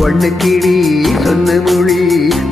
வண்ணக்கிளி சொன்ன மொழி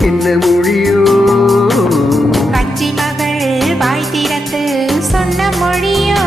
என்ன மொழியோ? கஞ்சி மகள் வாய் திறந்து சொன்ன மொழியோ?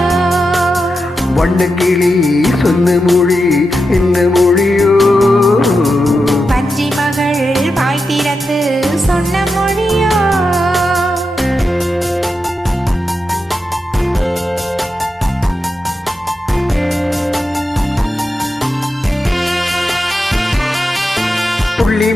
வண்ணக்கிளி சொன்ன மொழி என்ன மொழியோ?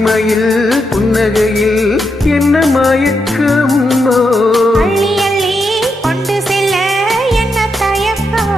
புள்ளிமயில் புன்னகையில் என்ன மயக்கமோ அள்ளி அள்ளி கொண்டு செல்ல என்ன தயக்கம்?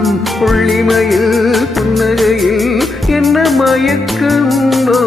ம், புள்ளிமயில் புன்னகையில் என்ன மயக்கமோ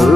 ஓ,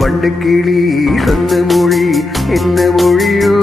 வண்ணக்கிளி சொன்ன மொழி என்ன மொழியோ?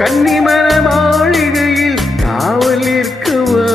கன்னிமர மாளிகையில் காவல் இருக்கவா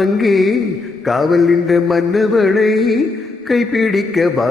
அங்கே காவல் நின்ற மன்னவனை கைப்பிடிக்கவா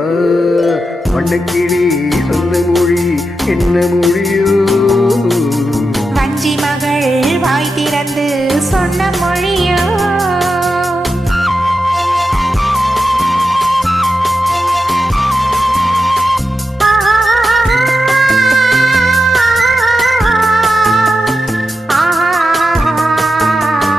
வண்ணக்கிளி சொந்த மொழி என்ன மொழியோ? வஞ்சி மகள் வாய் திறந்து சொன்ன மொழி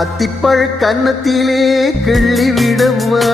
அத்திப்பழ கன்னத்திலே கிள்ளி விடவா?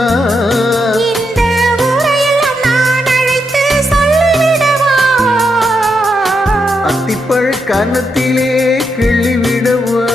அத்திப்பழ கன்னத்திலே கிள்ளி விடவா?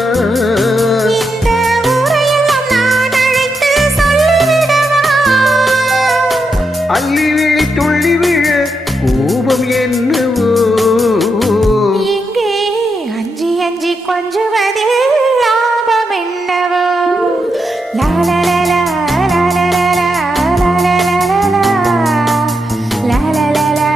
அள்ளி விழி துள்ளி விழ கோபம் என்னவோ?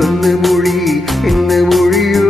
சொன்ன மொழி என்ன மொழியோ?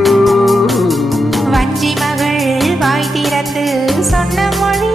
வஞ்சி மகள் வாய் திறந்து சொன்ன மொழி